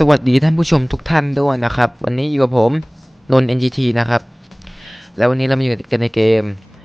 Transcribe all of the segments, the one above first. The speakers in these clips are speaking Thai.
สวัสดีท่านผู้ชมทุกท่านด้วยนะครับ วันนี้อยู่กับผมนน NGT นะครับ แล้ววันนี้เรามาอยู่กันในเกม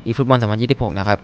eFootball 2026 นะครับ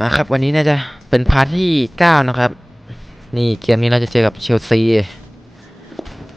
มาครับวันนี้น่าจะเป็นพาร์ทที่ 9 นะครับ นี่เกมนี้เราจะเจอกับเชลซี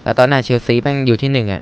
แล้วตอนนั้นเชลซีแม่งอยู่ที่หนึ่งอะ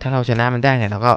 ถ้าเราชนะมันได้เนี่ยเราก็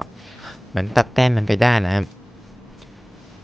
เหมือนตัดแต้มมันไปได้นะครับ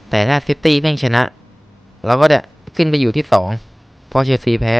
แต่ถ้าซิตี้แม่งชนะ เราก็จะขึ้นไปอยู่ที่สองเพราะเชลซีแพ้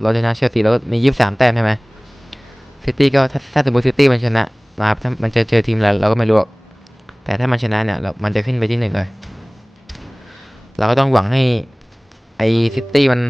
เราชนะเชลซีเราก็มียี่สิบสามแต้มใช่ไหมซิตี้ก็ถ้าถ้าสมมติซิตี้มันชนะมาถ้ามันจะเจอทีมอะไรเราก็ไม่รู้แต่ถ้ามันชนะเนี่ยเรามันจะขึ้นไปที่หนึ่งเลย เราก็ต้องหวังให้ไอซิตี้มัน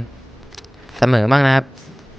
เสมอบ้างนะครับ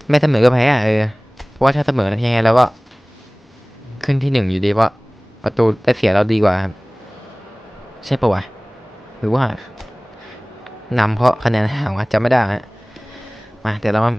ไม่เสมอก็แพ้อะเออเพราะว่าถ้าเสมอยังไงเราก็ขึ้นที่หนึ่งอยู่ดีเพราะประตูได้เสียเราดีกว่าครับ ใช่ปะวะหรือว่านำเพราะคะแนนห่างวะจำไม่ได้ฮะ มาเดี๋ยวเรามา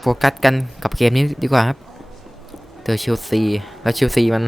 โฟกัสกันกับเกมนี้ดีกว่าครับเจอเชลซีแล้วเชลซีมัน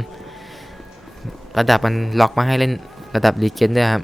ระดับมันล็อกมาให้เล่นระดับลีเกนด้วยครับ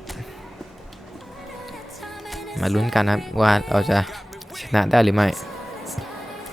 มาลุ้นกันครับว่าเราจะชนะได้หรือไม่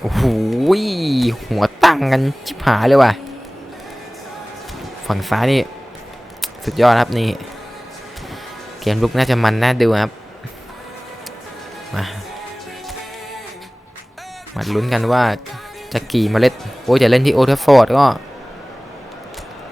โอ้โหหัวตั้งกันชิบหายเลยว่ะ ฝั่งซ้ายนี่ สุดยอดครับนี่ เกมลุกน่าจะมันน่าดูครับ มา มาลุ้นกันว่าจะกี่เมล็ด โอ้ยจะเล่นที่โอเทอร์ฟอร์ดก็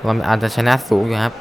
มันอาจจะชนะสูงอยู่ครับ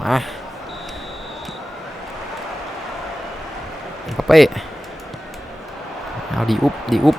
มาเปเป้เอาดีอุบดีอุบ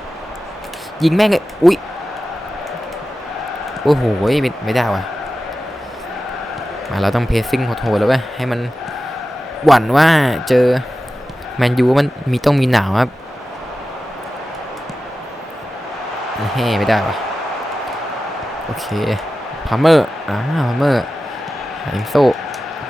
ยิงแม่งเลย อุ้ย โอ้โหไม่ไม่ได้ว่ะ มาเราต้องเพสซิ่งโหดๆแล้วเว้ยให้มันหวั่นว่าเจอแมนยูมันมีต้องมีหนาวครับแห่ไม่ได้วะโอเคพาเมอร์อ้าพาเมอร์ไอินโซ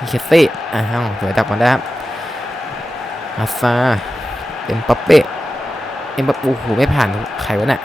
เคสเซ่อ้าวสวยดับมาได้ครับอาซาเอ็มปัปเป้เอ็มปัปโอ้โหไม่ผ่านใครวะน่ะ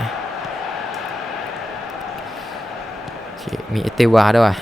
โอเคมีเอเตวาด้วย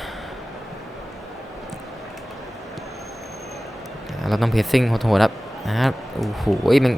เราต้องเพสซิ่งโหดๆครับนะครับโอ้โหมัน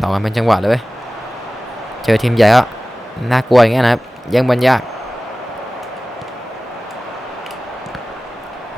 ต่อกันเป็นจังหวะเลย เจอทีมใหญ่ก็ น่ากลัวอย่างเงี้ยนะครับยังบอลยาก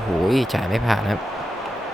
โอ้ยจ่ายไม่ผ่านนะครับ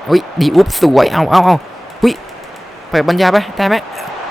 อุ้ยดีอุ๊บสวยเอาเอาเอาอุ้ยไปบอลยาไปได้ไหม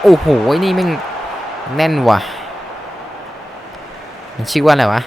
โอ้โหนี่มันแน่นว่ะ มันชื่อว่าอะไรวะ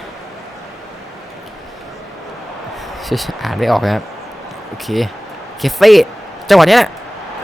ชื่ออ่านไม่ออกนะครับโอเคเคเซ่จังหวะนี้แหละ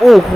โอ้โห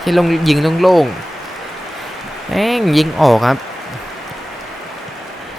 ที่ลงยิงโล่งๆ แม่งยิงออกครับ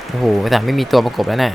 โอ้โหแต่ไม่มีตัวประกบแล้วนะ่ะ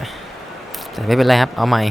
แต่ไม่เป็นไรครับ เอาใหม่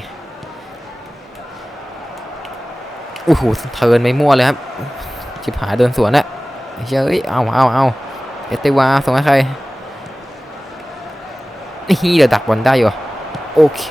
โอ้โหเทิร์นไม่มั่วเลยครับชิบหายเดินสวนอะเฮ้ย เอาเอาเอาเอตวาส่งให้ใคร นี่เดี๋ยวดักบอลได้อยู่ โอเค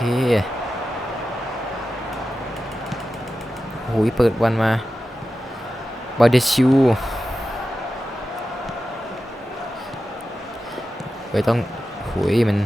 โอ้ยเปิดวันมาบาเดชิวเฮ้ ยต้องโอ้ยมัน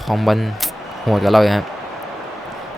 คอมบอลโหดกับเราอยู่ครับ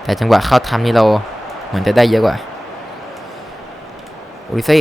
แต่จังหวะเข้าทำนี่เราเหมือนจะได้เยอะกว่าโอริเซ่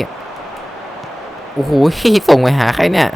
โอ้โหส่งไปหาใครเนี่ย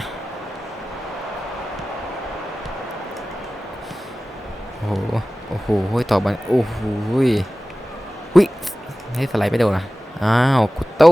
โอ้โหโอ้โหต่อบอลโอ้โหวิให้สไลด์ไปโดนนะอ้าวคุตโต้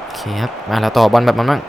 โอเคครับมาเราต่อบอลแบบมันบ้าง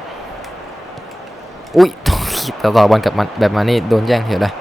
อุ้ยต่ อต่อบอลกับมันแบบมันนี่โดนแย่งเถียวเลย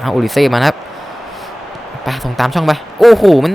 เอาอุลิเซ่มาครับไปส่งตามช่องไปโอ้โหมัน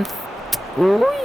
อุ้ย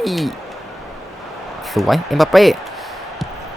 สวยเอ็มบัปเป้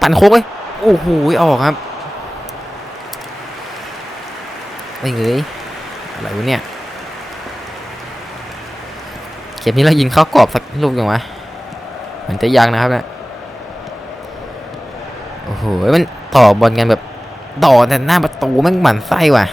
ปั่นโค้งไปโอ้โหออกครับไม่เงยอะไรวะเนี่ยเกมนี้เรายิงเข้ากรอบสักลูกยังวะเหมือนจะยังนะครับเนี่ยโอ้โหมันต่อบอลกันแบบ ต่อแต่หน้าประตูมันหมันไส้ว่ะ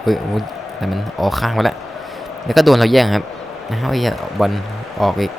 เฮ้ยแต่มันออกข้างมาแล้วแล้วก็โดนเราแย่งครับนะฮะไอ้บอลออกอีก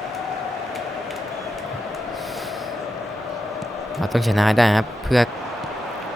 เราต้องชนะได้ครับ เพื่อ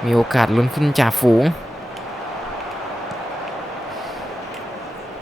มีโอกาสลุ้นขึ้นจากฝูง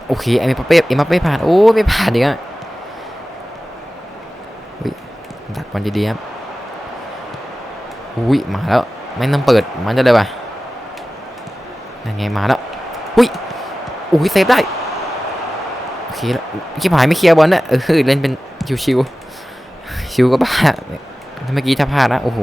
โอเคเอ็มบัปเป้เอ็มบัปเป้ผ่าน โอ้ ไม่ผ่านอีกอะดักบอลดีๆครับ อุ้ยมาแล้วไม่ต้องเปิดมันจะเลยวะนั่นไงมาแล้วอุ้ยอุ้ยเซฟได้โอเคแล้วชิบหายไม่เคลียร์บอลนะเออเล่นเป็นชิวๆชิวก็บ้าเมื่อกี้ถ้าพลาดนะโอ้โห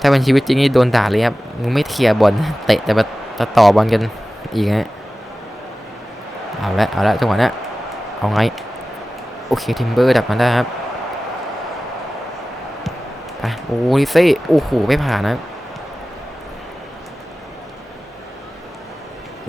ถ้าเป็นชีวิตจริงนี่โดนด่าเลยครับมึงไม่เคลียร์บอลเตะแต่มาจะต่อบอลกันอีกฮะเอาละเอาละจังหวะนี้เอาไงโอเคทิมเบอร์ดักมันได้ครับ ไปโอ้ลิเซ่โอ้โหไม่ผ่านนะ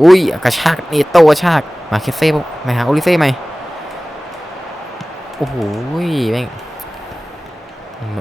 อุ้ยกระชากนี่โตกระชากมาเคสเซ่มาหาโอลิเซ่ไหมโอ้โหแม่ง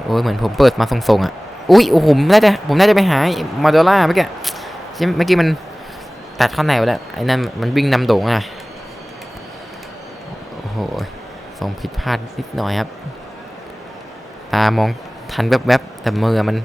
โอ้ยเหมือนผมเปิดมาทรงๆอะอุ้ยโอ้โหมน่าจะผมน่าจะไปหามาโดล่าเมื่อกี้ใช่เมื่อกี้มันตัดข้างในไปแล้วไอ้นั่นมันวิ่งนำโด่งอะโอ้โหส่งผิดพลาดนิดหน่อยครับ ตามอง ทันแวบๆ แต่มือมัน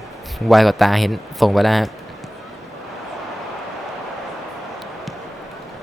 ไวกว่าตาเห็นส่งไปได้ครับ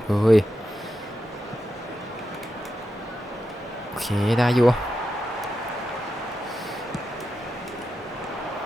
เฮ้ยโอเค ได้อยู่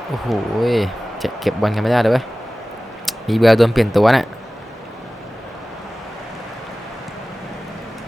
โอ้โหจะเก็บบอลกันไม่ได้เลยเว้ยมีเบลโดนเปลี่ยนตัวน่ะ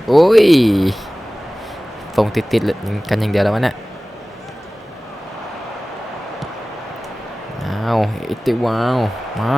โอ้ยส่งติดๆกันอย่างเดียวแล้ววะเนี่ย อ้าว อิติวาวมา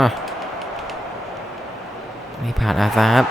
ไม่ผ่านอาซาบ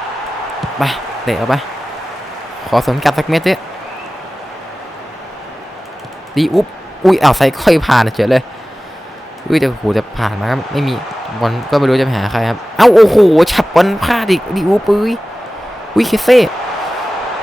ไปเตะเอาไปขอสนกลับสักเม็ดดิดีอุ๊บอุ้ยเอาใส่ค่อยผ่านเฉยเลยอุ้ยแต่โหจะผ่านมาครับไม่มีบอลก็ไม่รู้จะไปหาใครครับ เอ้าโอ้โหฉับบอลพลาดอีกดีอุ๊บปุ้ยอุ้ยเคเซ่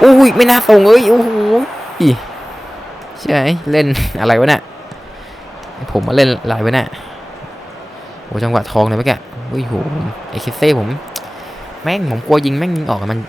อุ้ยไม่น่าส่งเอ้ยโอ้โหใช่เล่นอะไรวะเนี่ยผมมาเล่นอะไรวะเนี่ย โอ้จังหวะทองเลยเมื่อกี้อุ้ยโหไอเคเซ่ผม แม่งผมกลัวยิงแม่งยิงออกอะมัน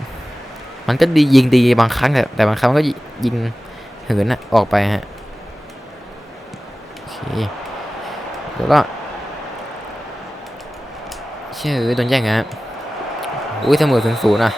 มันก็ดียิงดีบางครั้งแต่แต่บางครั้งมันก็ยิงเหินอะออกไปฮะโอเคเดี๋ยวก็เชื่อโดนแย่งฮะอุ้ยเสมอศูนย์ศูนย์อะ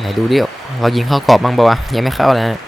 ไหนดูดิเรายิงเข้ากรอบบ้างปะวะยังไม่เข้าเลยฮะ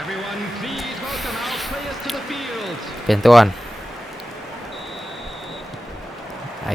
Everyone, please welcome our players to the field. เปลี่ยนตัวก่อน ไอ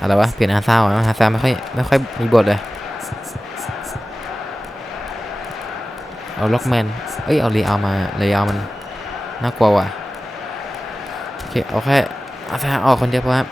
อะไรวะ เปลี่ยนอาซาวนะอาซาไม่ค่อยไม่ค่อยมีบทเลย เอาล็อกแมน เอ้ย เอาเรีเอามาเรีเอามัน น่ากลัวว่ะ โอเค เอาแค่อาซาออกคนเดียวพอครับ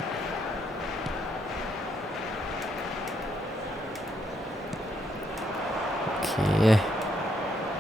โอเค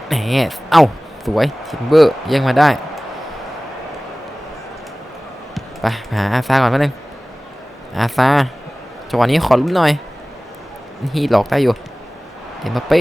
แหมเอ้า สวยทิมเบอร์ย่งมาได้ ไป หาอาซาก่อนแป๊บนึง อาซาจังหวะนี้ขอลุ้นหน่อย นี่หลอกได้อยู่เอ็มบัปเป้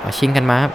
เอาชิงกันมาครับ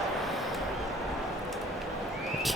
โอเค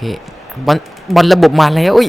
บอลบอลระบบมาแล้วอุ้ย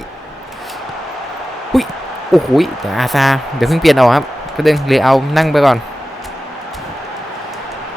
อุ้ยโอ้โหแต่อาซาเดี๋ยวเพิ่งเปลี่ยนออกครับก็ดึงเลยเอานั่งไปก่อน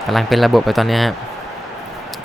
กำลังเป็นระบบไปตอนนี้ครับ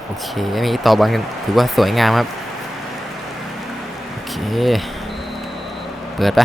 โอเคมีต่อบอลกันถือว่าสวยงามครับ โอเค เปิดไป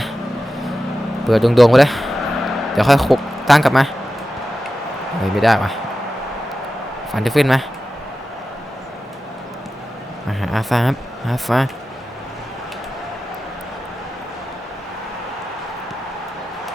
เปิดดวงๆไปเลย เดี๋ยวค่อยคกตั้งกลับมาเฮ้ยไม่ได้ว่ะฟันจะขึ้นไหมมาหาอาซาครับอาซา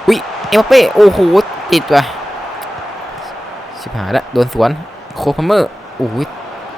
อุ้ยเอ็มเป้โอ้โหติดว่ะชิบหายละโดนสวนโคพัมเมอร์โอ้ย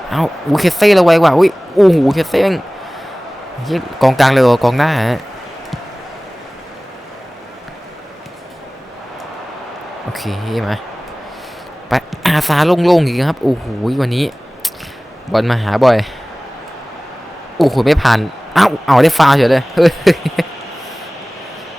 เอ้าอู้เคสเซ่เราไวกว่าอุ้ยโอ้โหเคสเซ่แม่งกองกลางเลยกองหน้าฮะ โอเค มาไปอาซาโล่งๆอีกครับโอ้โหวันนี้ บอลมาหาบ่อยโอ้โหไม่ผ่านเอ้าเอาได้ฟาวเฉยเลยเฮ้ย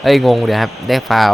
เอ้ยงงเดี๋ยวครับได้ฟาว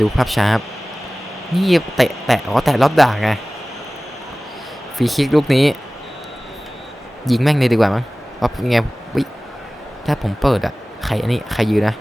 ดูภาพช้าครับนี่เตะแตะอ๋อแตะรอบด่างไงฟรีคิกลูกนี้ ยิงแม่งเลยดีกว่ามั้งว่าไงวิถ้าผมเปิดอะใครอันนี้ใครยืนนะ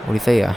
โอริเซ่เหรอ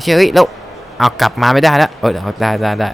ไม่ใช่เฮ้ยแล้วเอากลับมาไม่ได้แล้วเออเดี๋ยวได้ได้ได้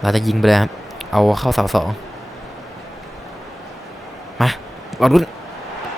เราจะยิงไปเลยครับเอาเข้าเสาสองมาเรารุ่น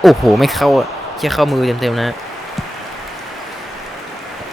โอ้โหไม่เข้าแค่เข้ามือเต็มๆนะ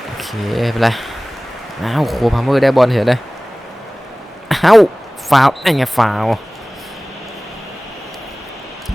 โอเคไม่เป็นไรอ้าวโคพาเมอร์ได้บอลเฉยเลยอ้าวฟาวไอ้ไงฟาว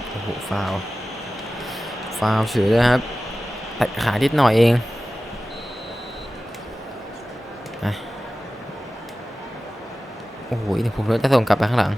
โอ้โหฟาวฟาวเฉยเลยครับแตะขานิดหน่อยเองอะ โอ้โหเดี๋ยวผมจะส่งกลับไปข้างหลัง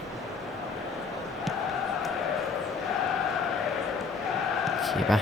โอเคปะ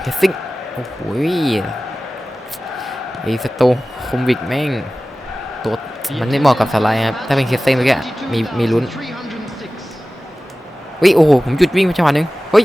เพสซิ่งโอ้โหไอ้สโตคมวิกแม่งตัวมันไม่เหมาะกับสไลด์ครับ ถ้าเป็นเคสซิงเมื่อกี้มีมีลุ้น306วิโอ้โหผมหยุดวิ่งไปจังหวะนึงเฮ้ย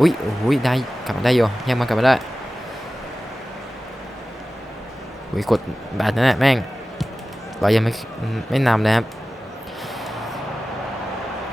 อุ้ยโอ้โหได้กลับมาได้อยู่ยังมากลับมาได้อุ้ยกดแบบนั้นแหละแม่งเรายังไม่ไม่นำนะครับ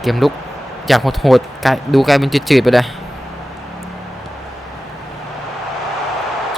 เกมลุกจากโหดๆกลายดูกลายเป็นจืดๆไปเลย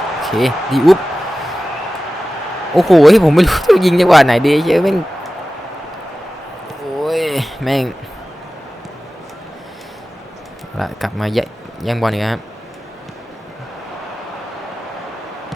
โอเคดีอุ๊บโอ้โหผมไม่รู้จะยิงจังหวะไหนดีเยอะแม่งโอ้ยแม่งละกลับมาแยแย่งบอลอีกครับ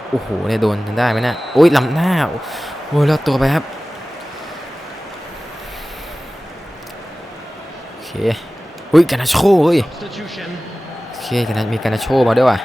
โอ้โหเนี่ยโดนจนได้ไหมนะโอ้ยลำหน้าโอ้ยเราตัวไปครับ โอ เคอุ้ยกานาโชเฮ้ย Substitution. โอเคกันนะมีกานาโชมาด้วยว่ะ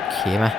โอเคมา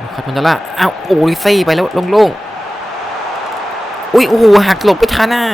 ลูคัสมันดาล่าอ้าวโอ้ลิซี่ไปแล้วโล่งๆอุ้ยโอ้โหหักหลบไปทันน่ะ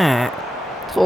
โธ่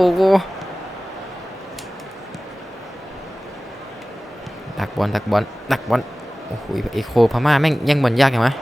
ดักบอลดักบอลดักบอลโอ้โหเอโคพม่าแม่งแย่งบอลยากจังวะ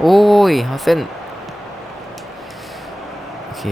โอ้ยฮาเส้นโอเค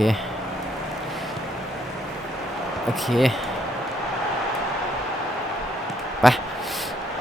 โอเค ไป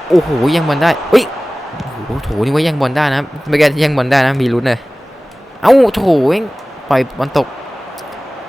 โอ้โหย่งบอลได้เฮ้ยโอ้โหโถนี่ว่าย่งบอลได้นะไม่แกแย่งบอลได้นะ มีลุ้นเลย เอ้าโถเองปล่อยบอลตก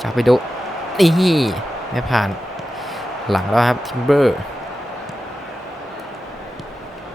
จับไปดูนี่ไม่ผ่าน หลังแล้วครับทิมเบอร์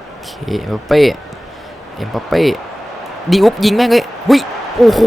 โอเคเอ็มบัปเป้เอ็มบัปเป้ ดีอุบยิงแม่งเลยหุยโอ้โห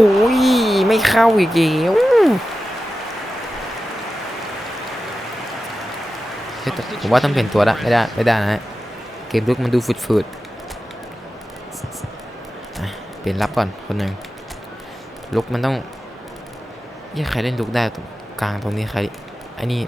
ไม่เข้าอีกแล้วเฮ้ยแต่ผมว่าต้องเปลี่ยนตัวละไม่ได้ไม่ได้นะฮะเกมลุกมันดูฝืดๆอะเปลี่ยนรับก่อนคนหนึ่งลุกมันต้องเหี้ยใครเล่นลุกได้ตรงกลางตรงนี้ใครไอ้นี่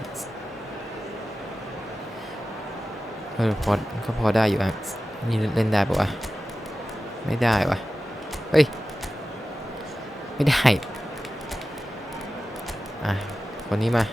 เออพอก็พอได้อยู่อะนี่เล่นได้ปะวะไม่ได้วะ เฮ้ย ไม่ได้ อะ คนนี้มา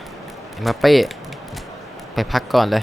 เอ็มบัปเป้ ไปพักก่อนเลย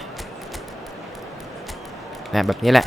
เนี่ยแบบนี้แหละ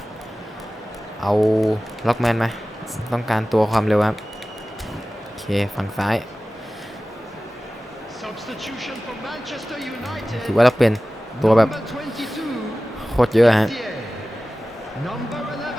เอาล็อกแมนมา ต้องการตัวความเร็วครับ โอเค ฝั่งซ้าย Substitution for Manchester United. ถือว่าเราเป็นตัวแบบ Number 22, โคตรเยอะฮะ Dier. Number 11,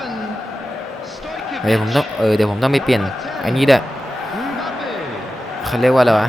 เดี๋ยวผมต้องเออเดี๋ยวผมต้องไปเปลี่ยนอ้นี้ด้วยเขาเรียกว่าอะไรวะ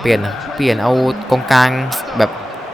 เปลี่ยนเปลี่ยนเอากองกลางแบบ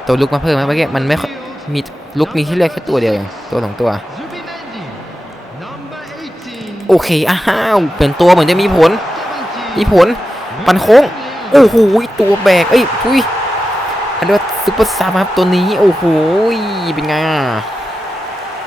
ตัวลุกมาเพิ่มนะเมื่อกี้มันไม่มีลุกมีที่เลือกแค่ตัวเดียวเองตัวสองตัวโอเคอ้าวเปลี่ยนตัวเหมือนจะมีผล มีผล ปันโค้งโอ้โหตัวแบกเอ้ยทุยอันนี้ว่าซุปเปอร์ซับครับตัวนี้โอ้โหเป็นไงอะ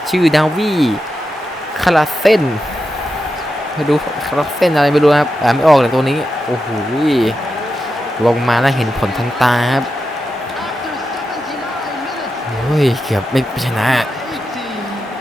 ชื่อดาวี คาราเซนไม่รู้คาราเซนอะไรไม่รู้ครับอ่านไม่ออกเลยตัวนี้ โอ้โหลงมาแล้วเห็นผลทันตาครับเฮ้ยเกือบไม่ชนะ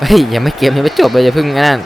เฮ้ยยังไม่เกมยังไม่จบเลยอย่าเพิ่งนั่น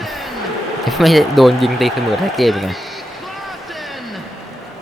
ยังไม่โดนยิงตีเสมอท้ายเกมอีกไง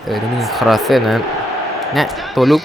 เออนี่มันคาราเซนนะเนี่ยตัวลุก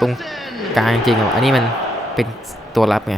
ตรงกลางจริงๆอะอันนี้มันเป็นตัวรับไง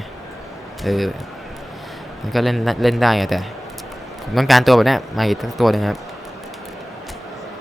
เออ มันก็เล่นเล่นได้แต่ ผมต้องการตัวแบบนี้มาอีกสักตัวหนึ่งครับ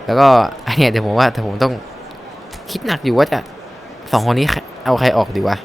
แล้วก็อันเนี้ยเดี๋ยวผมว่าแต่ผมต้องคิดหนักอยู่ว่าจะสองคนนี้เอาใครออกดีวะ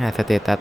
น่าสเตตัส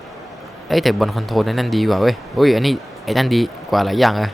เอ้ยแต่บอลคอนโทรลนั่นดีกว่าเว้ยโอ้ยอันนี้ไอ้นั่นดีกว่าหลายอย่างเลย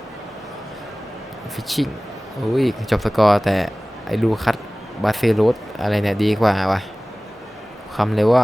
ฟิชชิ่งโอ้ยจบสกอร์แต่ไอ้ลูคัสบาเซโรสอะไรเนี่ยดีกว่าวะคำเลยว่า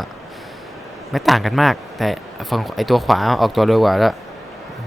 ไม่ต่างกันมาก แต่ ฝั่งไอตัวขวาออกตัวเร็วกว่าแล้ว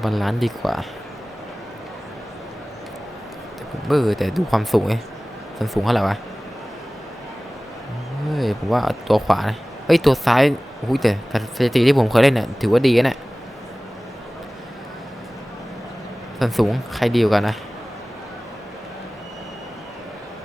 บอลล้านซ์ดีกว่า แต่ผมเบอร์แต่ดูความสูงไงส่วนสูงเท่าไหร่วะเฮ้ยผมว่าตัวขวานะเอ้ยตัวซ้ายโอ้ยแต่สถิติที่ผมเคยเล่นเนี่ยถือว่าดีนะส่วนสูงใครดีกว่ากันนะ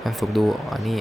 ความสูงดูอ๋อนี่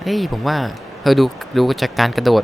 เฮ้ยผมว่าเธอดูดูจากการกระโดด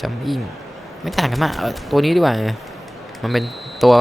จัมอิงไม่ต่างกันมากเอาตัวนี้ดีกว่า มันเป็นตัว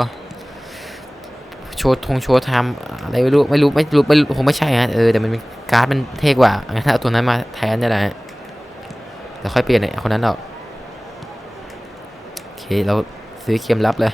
โชว์ทงโชว์ไทม์อะไรไม่รู้ไม่รู้ไม่รู้ไม่คงไม่ใช่ฮะเออแต่มันเป็นการ์ดมันเท่กว่างั้นถ้าเอาตัวนั้นมาแทนนี่แหละเดี๋ยวค่อยเปลี่ยนไอ้คนนั้นออกโอเคเราซื้อเกมรับเลย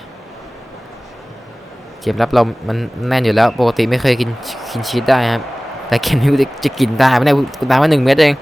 เกมรับเรามันแน่นอยู่แล้วปกติไม่เคยกินกินชีสได้ครับแต่เกมนี้จะกินได้ไม่ได้กูตามมาหนึ่งเม็ดเอง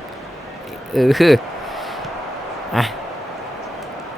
เออคืออะ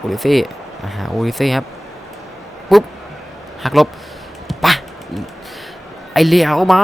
อูริซี่มาหาอูริซี่ครับปุ๊บหักหลบปะไอเหลียวมา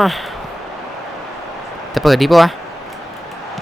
จะเปิดดีปะวะ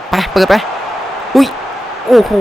ไปเปิดไปอุ้ยโอ้โห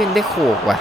ยังได้โขกว่ะ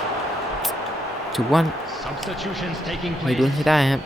ถือว่า Substitutions taking ไม่ place. ดุนให้ได้ครับ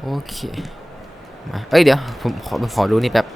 โอเคมาเอ้ยเดี๋ยวผมขอผมขอดูนี่แบบ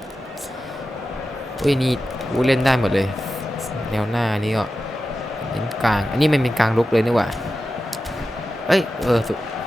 เอ้ยนี่อู้เล่นได้หมดเลยแนวหน้านี่ก็ เล่นกลาง อันนี้มันเป็นกลางลุกเลยนี่หว่า เอ้ย เออ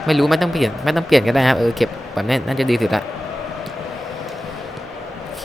ไม่รู้ไม่ต้องเปลี่ยน ไม่ต้องเปลี่ยนก็ได้ครับ เออ เก็บแบบนี้น่าจะดีสุดละโอเค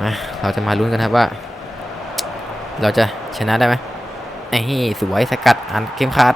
มา เราจะมาลุ้นกันครับว่า เราจะชนะได้ไหมไอ้สวยสกัดอันเข้มขัด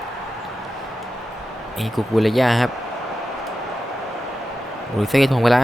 ไอ้กูกูระยะครับโอ้ยเซ่ทวงเวลา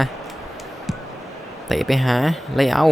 เตะไปหาเลยเอา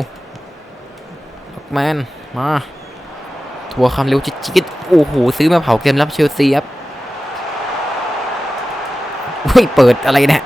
ล็อกแมนมาทัวร์คำเร็วจิ๊ด โอ้โหซื้อมาเผาเกมรับเชลซีครับอุ้ยเปิดอะไรเนี่ย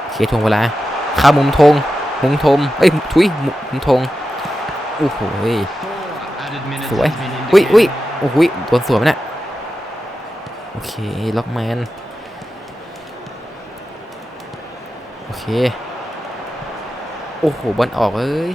โอเคทงเวลาข้ามุมธงมุมธงเอ้ยทุยมุมุมธงโอ้โหสวยอุ้ยอุ้ยโอ้โหยโดนสวนมันน่ะโอเคล็อกแมนโอเค โอ้โหบอลออกเอ้ย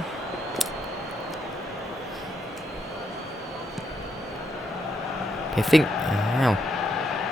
เพสซิ่งอ้าว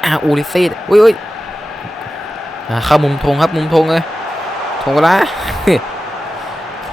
อ้าวอูริซีดอุ้ยอุ้ยอ่าเข้ามุมธงครับมุมธงเลยธงเวลา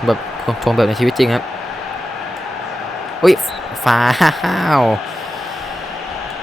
แบบธงแบบในชีวิตจริงครับอุ้ยฟ้าว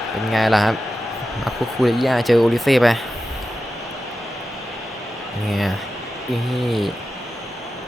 เป็นไงล่ะครับมาคุคูเรย่าเจอโอลิเซ่ไปเนี่ยอี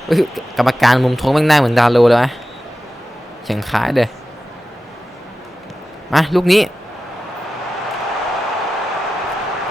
เฮ้ยกรรมการมุมทงแม่งหน้าเหมือนดาโลเลยไหมเฉียงคล้ายเลยมาลูกนี้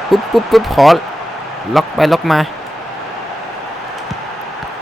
ปุ๊บปุ๊บปุ๊บขอล็อกไปล็อกมา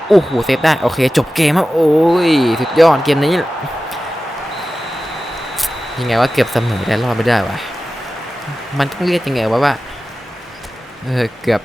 โอ้โหเซฟได้ โอเค จบเกมครับ โอ้ย สุดยอดเกมนี้ ยังไงว่าเกือบเสมอแต่รอดไม่ได้วะมันต้องเรียกยังไงวะว่า เออ เกือบ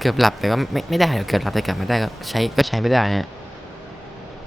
เกือบหลับแต่ก็ไม่ไม่ได้หรอกเกือบหลับแต่กลับไม่ได้ก็ใช้ก็ใช้ไม่ได้ฮะ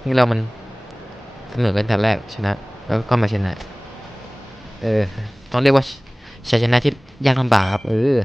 นี่เรามันเสมอกันแต่แรกชนะ แล้วก็มาชนะ เออ ต้องเรียกว่า ชัยชนะที่ยากลำบากครับ เออ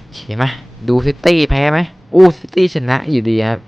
โอเคไหมดูซิตี้แพ้ไหมอู้ซิตี้ชนะอยู่ดีครับ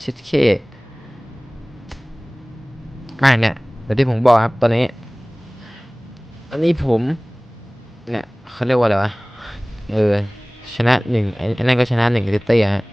เชิดเคมาเนี่ยเดี๋ยวที่ผมบอกครับ ตอนนี้ อันนี้ผม เนี่ยเขาเรียกว่าอะไรวะ เออ ชนะหนึ่งไอ้นั่นก็ชนะหนึ่งซิตี้ฮะ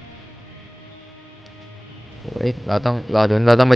โอ้ยเราต้องรอดูเราต้องไป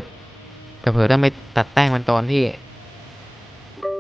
เผื่อต้องไปตัดแต้มมันตอนที่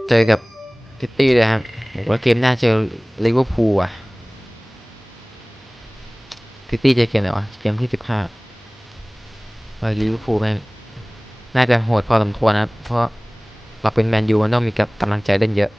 เจอกับ ซิตี้เลยครับผมว่าเกมหน้าเจอลิเวอร์พูลอะซิตี้เจอเกมไหนวะ เกมที่สิบห้าว่าลิเวอร์พูลแม่น่าจะโหดพอสมควรนะเพราะเราเป็นแมนยูมันต้องมีกับกำลังใจเล่นเยอะ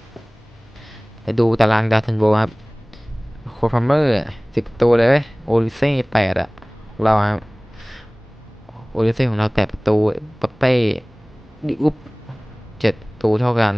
ไปดูตารางดาวทันโบครับ โคฟาร์เมอร์สิบตัวเลยโอลิเซ่แปดอะเราครับโอลิเซ่ของเราแปดประตูปเป้ดิอุปเจ็ดประตูเท่ากัน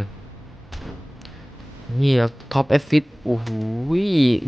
นี่เราท็อปแอสซิสโอ้โห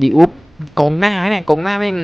ดิอุปกองหน้าเนี่ยกองหน้าแม่ง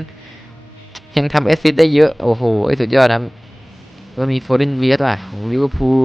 ยังทำแอสซิสได้เยอะ โอ้โหไอ้สุดยอดนะครับก็มีโฟเรนเวียสว่ะของลิเวอร์พูล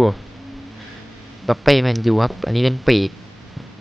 บัปเป้แมนยูครับ อันนี้เล่นปีก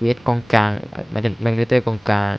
เวียสกองกลางแมนแมนเชสเตอร์กองกลาง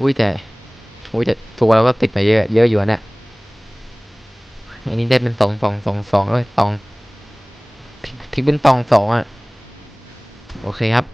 อุ้ยแต่อุ้ยแต่ตัวเราก็ติดมาเยอะเยอะอยู่นะเนี่ยอันนี้ได้เป็นสองสองสองสองเลยตองทิ้งเป็นตองสองอะ โอเคครับ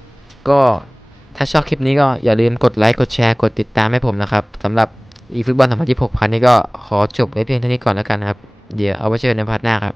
ก็ถ้าชอบคลิปนี้ก็อย่าลืมกดไลค์ กดแชร์ กดติดตามให้ผมนะครับสำหรับอีฟุตบอลสองพันยี่สิบหกพันนี้ก็ขอจบไว้เพียงเท่านี้ก่อนแล้วกันนะครับ เดี๋ยวเอาไว้เจอกันในพาร์ทหน้าครับ